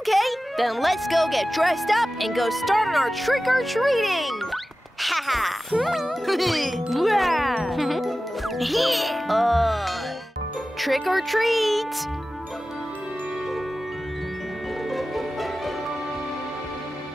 Okay, then let's go get dressed up and go start on our trick-or-treating. Ha ha. uh, trick or treat.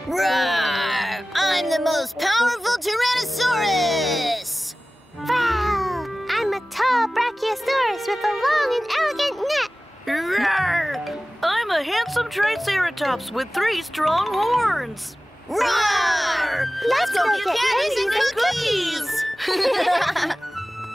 Roar! I'm the most powerful Tyrannosaurus! Wow! I'm a tall Brachiosaurus with a long and elegant neck. Roar! I'm a handsome Triceratops with three strong horns. Roar! Let's, go, get candies and cookies!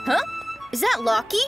Huh? Is that Lucky?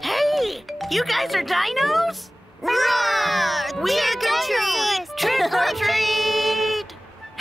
Hey, you guys are dinos? Roar! We're dinosaurs! Trick or treat!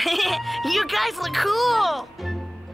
you guys look cool.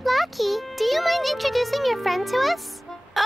Lucky, do you mind introducing your friend to us?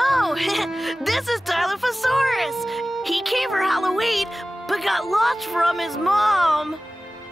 Oh, this is Dilophosaurus. He came for Halloween, but got lost from his mom.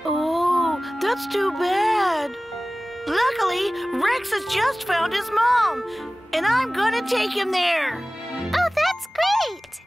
Oh, that's too bad. Luckily, Rex has just found his mom, and I'm gonna take him there. Oh, that's great!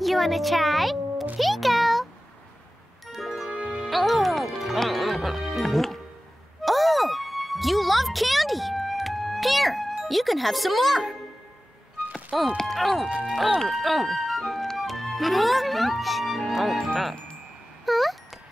you wanna try? Here you go. Oh, you love candy. Here, you can have some more. Oh, oh, oh,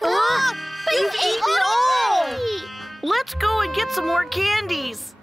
huh? but you ate it all. Let's go and get some more candies.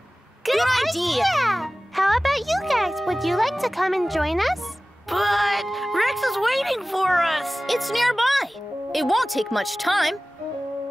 Good, idea. How about you guys? Would you like to come and join us? But Rex is waiting for us. It's nearby. It won't take much time.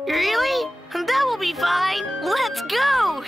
Really? That will be fine. Let's go.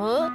What?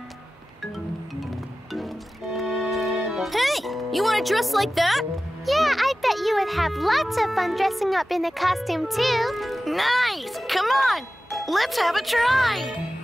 Hey, you want to dress like that? Yeah, I bet you would have lots of fun dressing up in a costume too. nice. Come on. Let's have a try.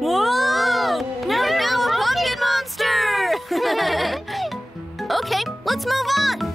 Whoa! You're now a pumpkin monster! okay, let's move on.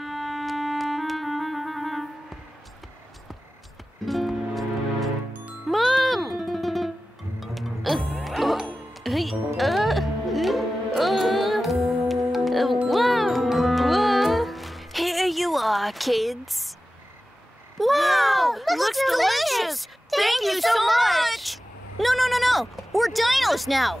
We're dinos now!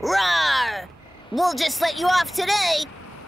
Rawr! We'll just let you off today!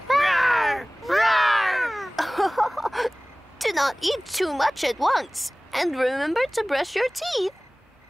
Roar! Roar! Do not eat too much at once. And remember to brush your teeth.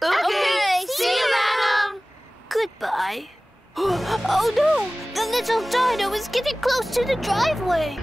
Okay, see you, madam! Goodbye. oh no! The little dino is getting close to the driveway.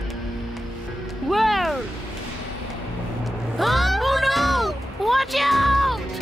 Whoa! Oh no! Watch out!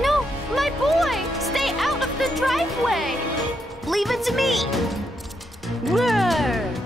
No, my boy! Stay out of the driveway! Leave it to me! Whoa!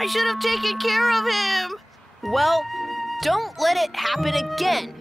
I should have taken care of him. Well, don't let it happen again.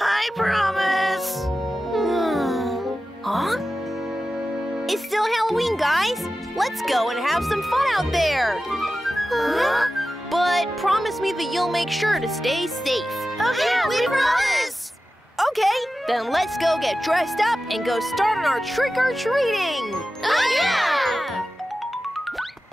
I promise. Hmm. Huh? It's still Halloween, guys. Let's go and have some fun out there. Huh? But promise me that you'll make sure to stay safe. Okay, we promise. Okay, then let's go get dressed up and go start on our trick-or-treating. Oh, yeah!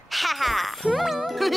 Ha ha. Hmm. yeah. uh,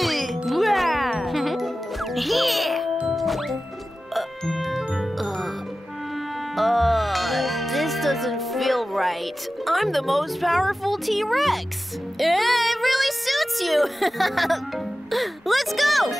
uh, this doesn't feel right. I'm the most powerful T-Rex. It really suits you. Let's go!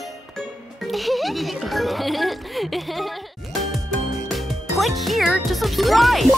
Click here to subscribe.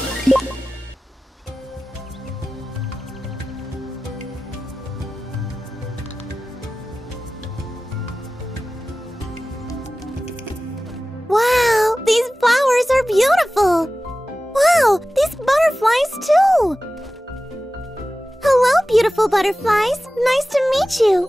Butterflies. Nice to meet you.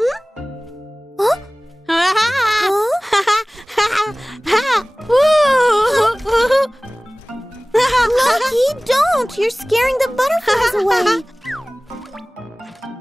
Hmm? Huh? Lucky, don't! You're scaring the butterflies away.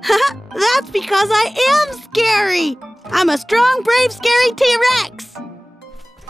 That's because I am scary. I'm a strong, brave, scary T Rex.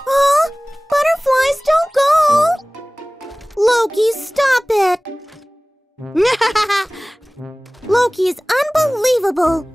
Oh, butterflies, don't go! Loki, stop it! Loki is unbelievable.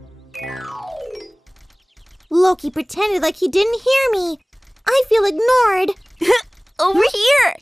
Loki pretended like he didn't hear me. I feel ignored. Over here!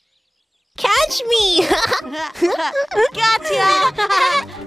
Catch me! gotcha.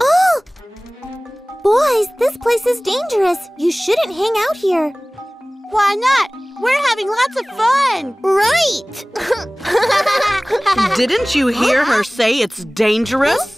Oh! Boys, this place is dangerous. You shouldn't hang out here. Why not? We're having lots of fun. Right! Didn't you hear her say it's dangerous?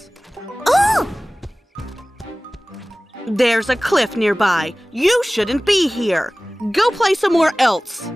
There's a cliff nearby. You shouldn't be here. Go play somewhere else.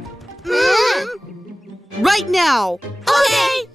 Hmm. Right now. Okay!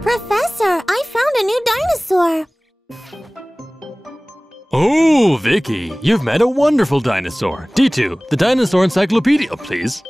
Professor, I found a new dinosaur. Oh, Vicky, you've met a wonderful dinosaur. D2, the Dinosaur Encyclopedia, please.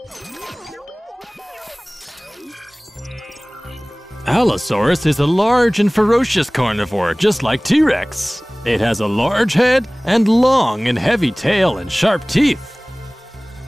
Allosaurus is a large and ferocious carnivore, just like T Rex. It has a large head and long and heavy tail and sharp teeth.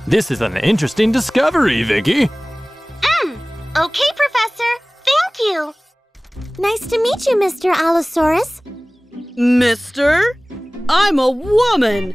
This is an interesting discovery, Vicky. Okay, Professor. Thank you. Nice to meet you, Mr. Allosaurus. Mister, I'm a woman.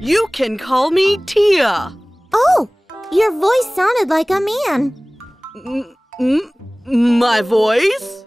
You can call me Tia. Oh, your voice sounded like a man. Mm Mm, my voice?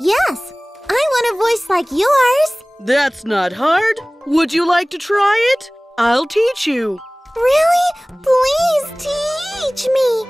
Yes, I want a voice like yours. That's not hard. Would you like to try it? I'll teach you. Really? Please teach me.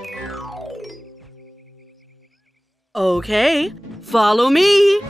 Okay, follow me.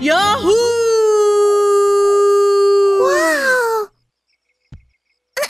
Yahoo! Wow.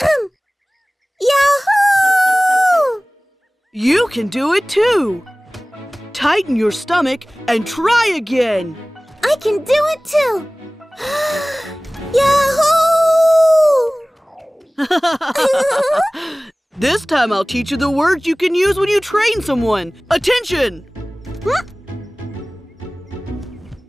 Yahoo! You can do it too. Tighten your stomach and try again. I can do it too. Yahoo! This time I'll teach you the words you can use when you train someone. Attention!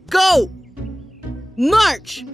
Go! March!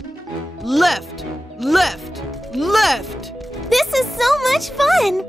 Left, left, left! this is so much fun.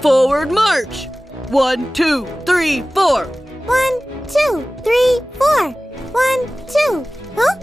Forward march! One, two, three, four. One, two, three, four. One, two. Huh?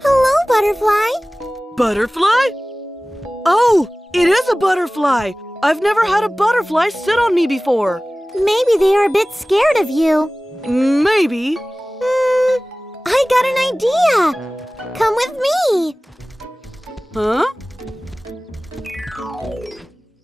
Hello, butterfly. Butterfly? Oh, it is a butterfly! I've never had a butterfly sit on me before. Maybe they are a bit scared of you. Maybe. Hmm, I got an idea. Come with me. Huh?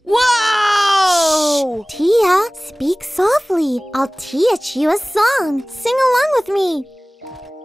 Wow! Tia, speak softly. I'll teach you a song. Sing along with me.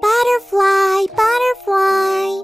Butterfly, butterfly.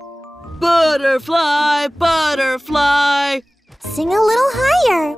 Butterfly, butterfly. Sing a little higher.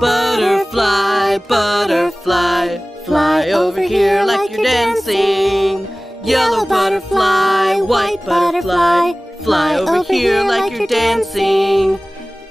Butterfly, butterfly, fly over here like you're dancing. Yellow butterfly, white butterfly, fly over here like you're dancing.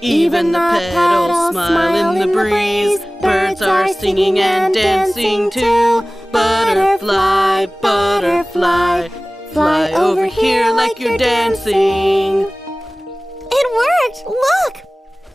Even the petals smile in the breeze. Birds are singing and dancing too. Butterfly, butterfly, fly over here like you're dancing. It worked. Look.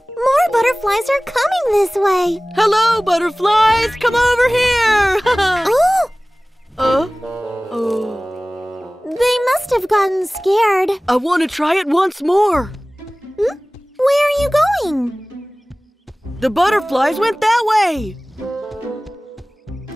More butterflies are coming this way. Hello, butterflies, come over here. Oh, uh, oh. they must have gotten scared. I want to try it once more. Where are you going? The butterflies went that way.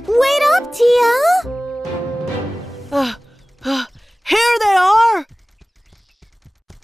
Wait up, Tia. Uh, uh, here they are.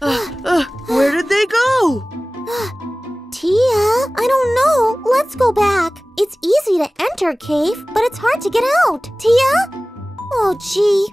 Uh, uh, where did they go? Tia, I don't know. Let's go back. It's easy to enter cave, but it's hard to get out. Tia? Oh, gee.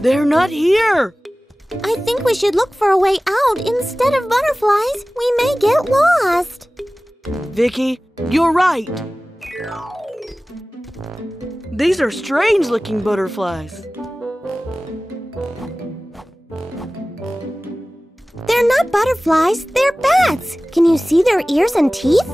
They're not here. I think we should look for a way out instead of butterflies. We may get lost. Vicky, you're right. These are strange looking butterflies. They're not butterflies, they're bats. Can you see their ears and teeth?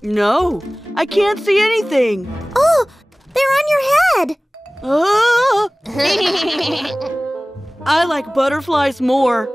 No, I can't see anything. Oh, they're on your head. Ah! I like butterflies more.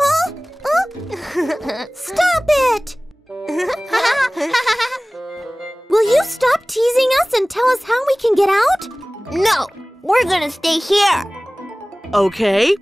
Oh, oh. Stop it! Will you stop teasing us and tell us how we can get out? No, we're gonna stay here. Okay.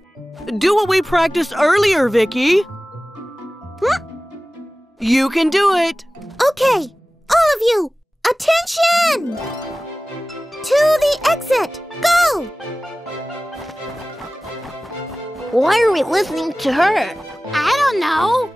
Do what we practiced earlier, Vicky. Huh? You can do it. Okay, all of you, attention! To the exit, go! Why are we listening to her? I don't know.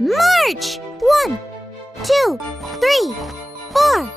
March! One, two, three, four.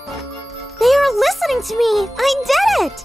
They are listening to me. I did it.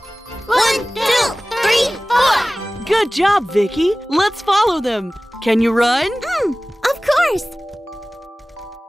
One, two, three, four. Good job, Vicky. Let's follow them. Can you run? Mm, of course.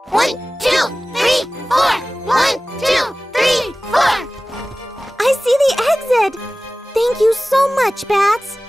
One, two, three, four. One, two, three, four. I see the exit. Thank you so much, Bats.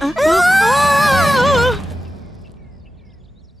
Ah!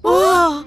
Oh,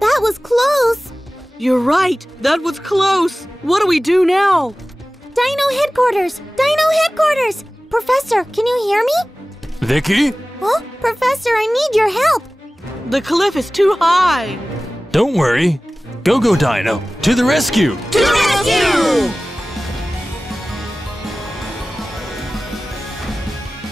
That was close. you're right. That was close. What do we do now? Dino headquarters! Dino headquarters! Professor, can you hear me? Vicky? Huh? Professor, I need your help. The cliff is too high. Don't worry. Go Go Dino, to the rescue! To the rescue!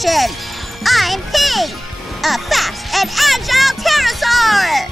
Transformation! I'm Ping! A fast and agile pterosaur!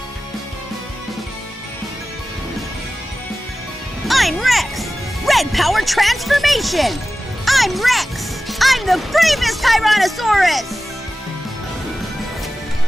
I'm Rex! Red Power Transformation! I'm Rex! I'm the bravest Tyrannosaurus!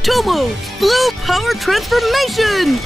Tomo, blue power transformation.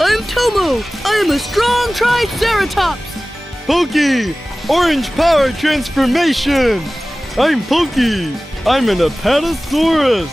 I'm Tomo. I am a strong Triceratops. Pokey! Orange power transformation! I'm Pokey! I'm an Apatosaurus!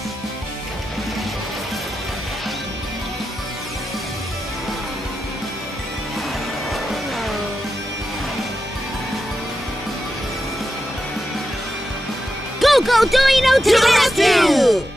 Go, go, Dino to, the rescue!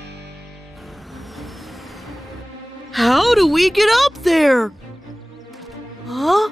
How do we get up there? Huh?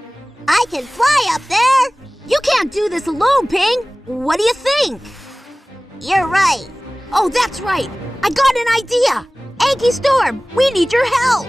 I can fly up there! You can't do this alone, Ping! What do you think? You're right. Oh, that's right. I got an idea! Anki Storm, we need your help!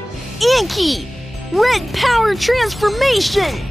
Inky! Red power transformation!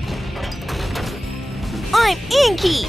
I'm Inky!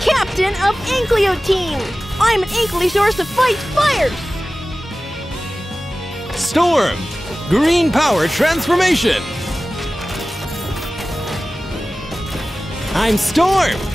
Captain of Inkleo Team! I'm an Ankylosaurus that fights fires! Storm! Green power transformation! I'm Storm!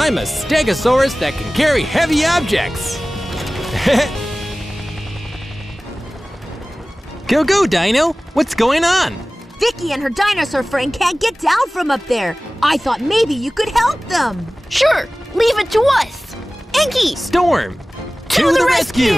I'm a Stegosaurus that can carry heavy objects! go, go, Dino! What's going on? Vicky and her dinosaur friend can't get down from up there. I thought maybe you could help them. Sure, leave it to us. Inky, Storm! to, the, rescue.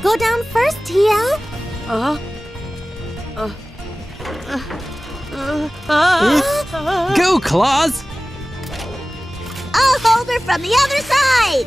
Go down first, Tia. Uh, huh. uh, uh, uh, uh, Go, Claws! I'll hold her from the other side!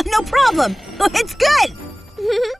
no problem. It's good.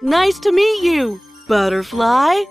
Nice to meet you. Butterfly?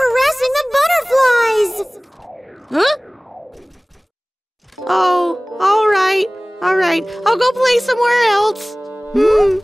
Harassing the butterflies! Huh? Oh, all right. All right. I'll go play somewhere else. Hmm.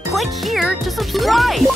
Click here to subscribe.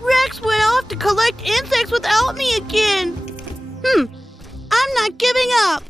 Rex went off to collect insects without me again. Giving up.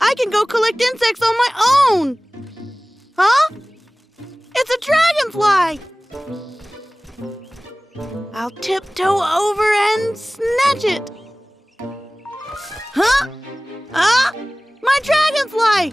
I can go collect insects on my own. Huh? It's a dragonfly. I'll tiptoe over and snatch it. Huh? Ah! My dragonfly!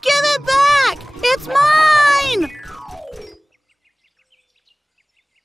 Give it back! It's mine!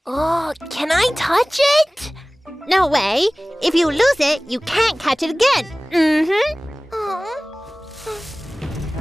Oh, can I touch it? No way. If you lose it, you can't catch it again. Mm-hmm.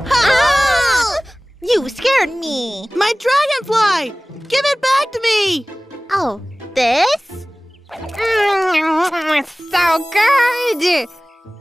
Ah! You scared me. My dragonfly! Give it back to me! Oh, this? Mm, so good.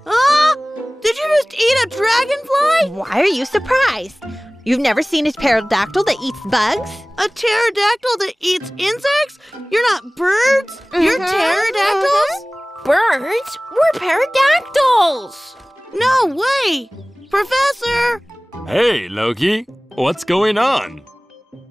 Huh? Did you just eat a dragonfly? Why are you surprised? You've never seen a pterodactyl that eats bugs? A pterodactyl that eats insects? You're not birds? You're Mhm, pterodactyls? Birds? We're pterodactyls. No way! Professor! Hey, Loki. What's going on?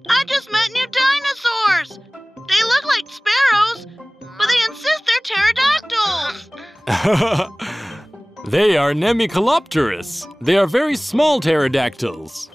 I just met new dinosaurs! They look like sparrows, but they insist they're pterodactyls! they are Nemicolopterus. They are very small pterodactyls.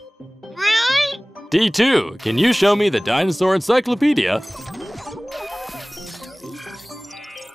Really? D2, can you show me the dinosaur encyclopedia?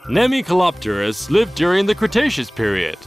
Nemicolopterus lived during the Cretaceous period.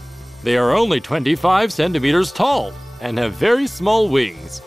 They are only 25 centimeters tall and have very small wings.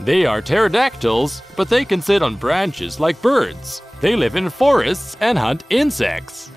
They are pterodactyls, but they can sit on branches like birds. They live in forests and hunt insects.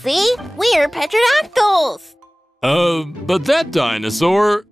See? We're pterodactyls. Uh, but that dinosaur.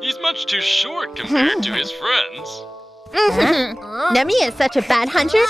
He's much too short compared to his friends. Mm-hmm. Nemi is such a bad hunter.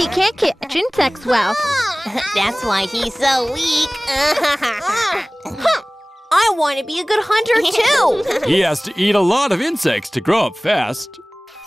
he can't catch insects well. That's why he's so weak. huh. I want to be a good hunter too. He has to eat a lot of insects to grow up fast.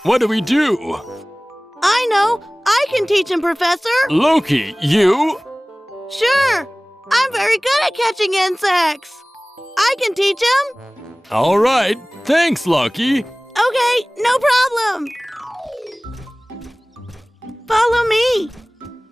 What do we do? I know! I can teach him, Professor! Loki, you? Sure! I'm very good at catching insects! I can teach him! All right. Thanks, Lucky. Okay, no problem! Follow me!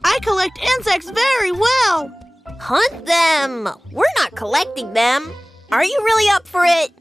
I collect insects very well! Hunt them. We're not collecting them. Are you really up for it?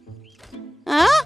Huh?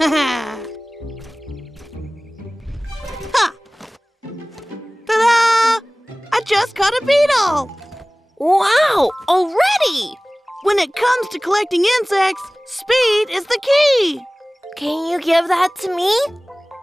ha! Ta-da! I just caught a beetle! Wow, already! When it comes to collecting insects, speed is the key! Can you give that to me?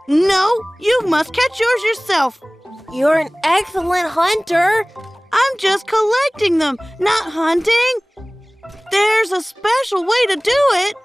No, you must catch yours yourself. You're an excellent hunter. I'm just collecting them, not hunting. There's a special way to do it.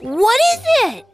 What is it?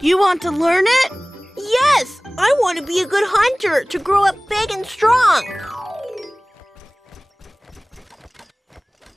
You want to learn it? Yes, I want to be a good hunter to grow up big and strong.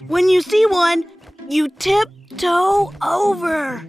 When you see one, you tiptoe over.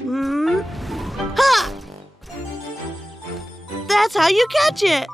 Hmm? Ha! That's how you catch it.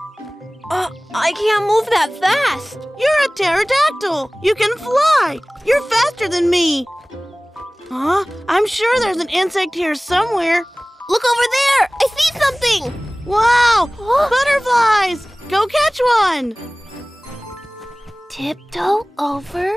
Uh, I can't move that fast. You're a pterodactyl. You can fly. You're faster than me. Huh? I'm sure there's an insect here somewhere. Look over there. I see something. Wow! Butterflies! Go catch one! Tiptoe over.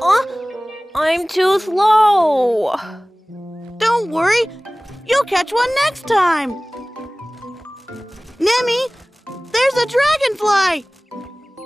Uh, I'm too slow. Don't worry, you'll catch one next time. Nemi, there's a dragonfly.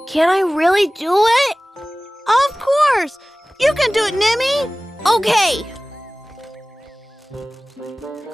Can I really do it? Of course, you can do it, Nemi. Okay.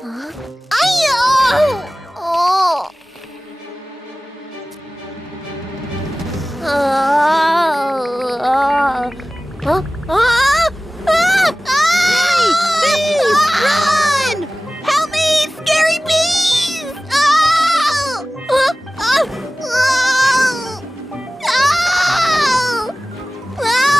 Huh? Ay-ya! Oh. 啊啊啊啊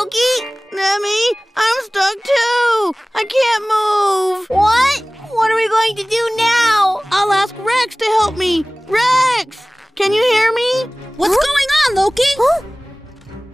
Loki? Nemi, I'm stuck too. I can't move. What? What are we going to do now? I'll ask Rex to help me. Rex, can you hear me? What's going on, Loki?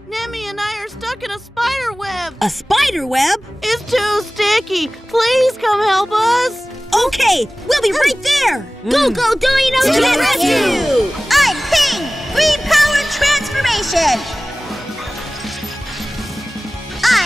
Nemi and I are stuck in a spider web. A spider web? It's too sticky. Please come help us. Okay, we'll be right there. Hmm. Go, go, Dino to the rescue! I'm Ping! Green Power Transformation!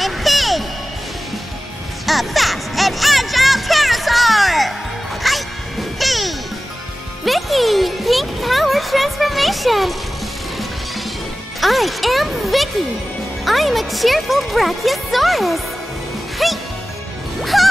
I'm Ping! A fast and agile pterosaur! Hi! Hey! Vicky, pink power transformation. I am Vicky! I am a cheerful Brachiosaurus! Hey! Ha!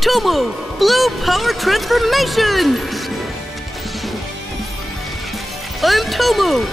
Tomo, blue power transformation. I'm Tomo.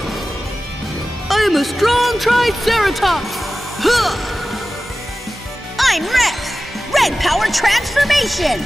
I am a strong Triceratops. I'm Rex. Red power transformation.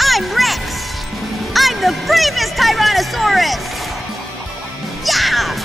I'm Rex. I'm the bravest Tyrannosaurus. Yeah!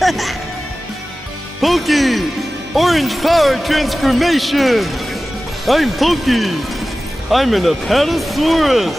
Pokey! Orange power transformation! I'm Pokey! I'm an Apatosaurus!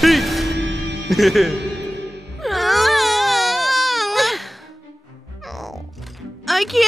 Peace!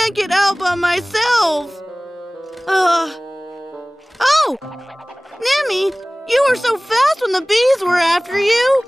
can't get out by myself. Uh. Oh! Nemi, you were so fast when the bees were after you.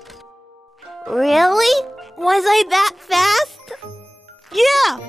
Really? Was I that fast? Yeah,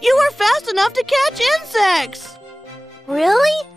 you were fast enough to catch insects. Really?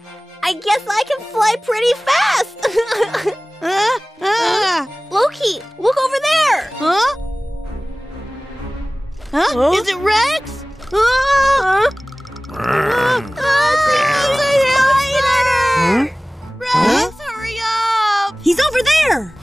I guess I can fly pretty fast! Uh, uh, Loki, look over there! huh? Huh? Is it Rex? It's a spider! Rex, hurry up! He's over there.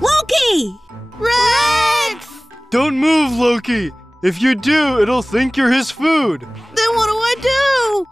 Loki! Rex! Don't move, Loki! If you do, it'll think you're his food! Then what do I do?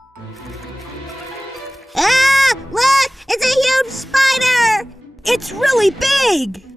Ah! Look! It's a huge spider! It's really big.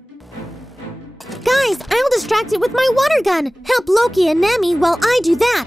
Guys, I will distract it with my water gun. Help Loki and Nemi while I do that.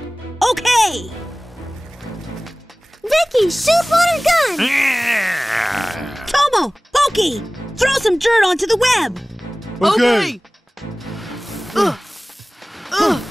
Okay. Vicky, shoot water gun! Tomo, Loki, throw some dirt onto the web. Okay! Ugh. Ugh.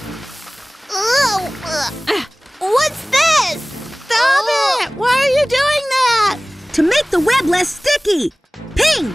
What's this? Stop oh. it! Why are you doing that? To make the web less sticky. Ping!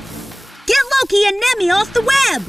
Get Loki and Nemi off the web.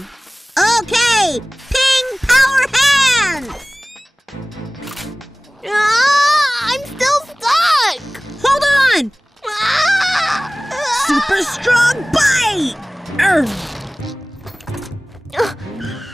Okay! Ping power hands! Ah, I'm still stuck! Hold on. Ah! Super strong bite. Urgh.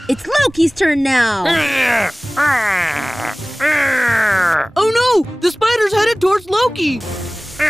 It's Loki's turn now. Oh no! The spider's headed towards Loki! Save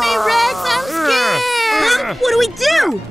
me, Rex! I'm scared! Huh? What do we do?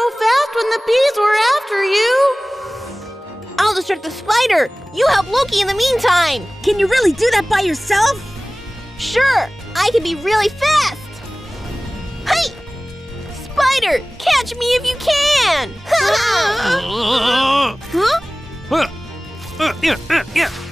So fast when the bees were after you! I'll distract the spider. You help Loki in the meantime. Can you really do that by yourself? Sure, I can be really fast. Hey! Spider, catch me if you can! Huh?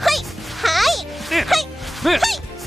Hey! Hi! Hey!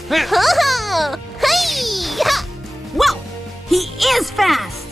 Hey! Ha! Hey! Ha! Whoa! He is fast.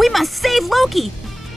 We must save Loki.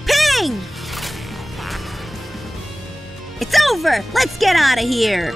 Ping! It's over. Let's get out of here.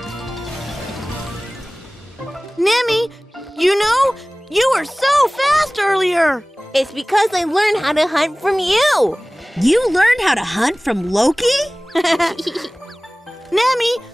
Nemi, you know, you were so fast earlier! It's because I learned how to hunt from you. You learned how to hunt from Loki? Nemi,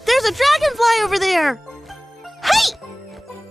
there's a dragonfly over there! Hey!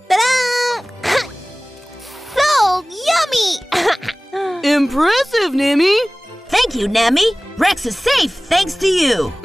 Ta-da! So, yummy! Impressive, Nemi. Thank you, Nemi. Rex is safe thanks to you.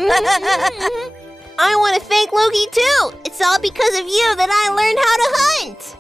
I want to thank Loki too. It's all because of you that I learned how to hunt.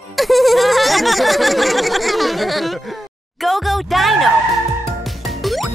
Go Go Dino.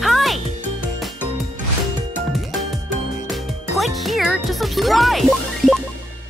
Hi! Click here to subscribe.